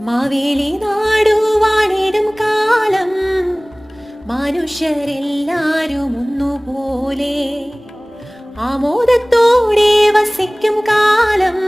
മാവേലി നാടുവാണിടും കാലം. മനുഷ്യരെല്ലാരും ഒന്നുപോലെ ആമോദത്തോടെ വസിക്കും കാലം.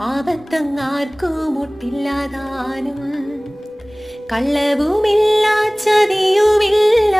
ആപത്തങ്ങാർക്കും മുട്ടില്ലാതാനും കള്ളവുമില്ല ചതിയുമില്ല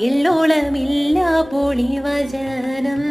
എല്ലോളമില്ല പൊളിവചനം.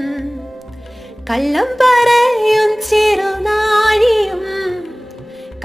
കള്ളം പറയും ചെറുനാഴിയും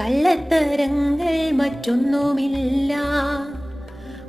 കള്ളത്തരങ്ങൾ മറ്റൊന്നുമില്ല.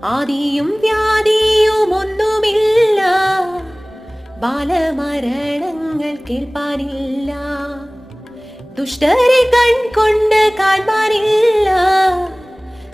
ആദിയും വ്യാധിയും ഒന്നുമില്ല. ബാലമരണങ്ങൾ കേൾപ്പാനില്ല. ദുഷ്ടരെ കൺകൊണ്ട് കാണാനില്ല.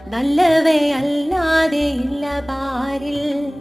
നല്ലവയല്ലാതെ ഇല്ല പാരിൽ.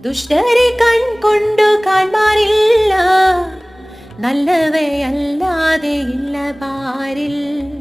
ദുഷ്ടരെ കൺകൊണ്ടു കാണാനില്ല. നല്ലവയല്ലാതെ ഇല്ല പാരിൽ.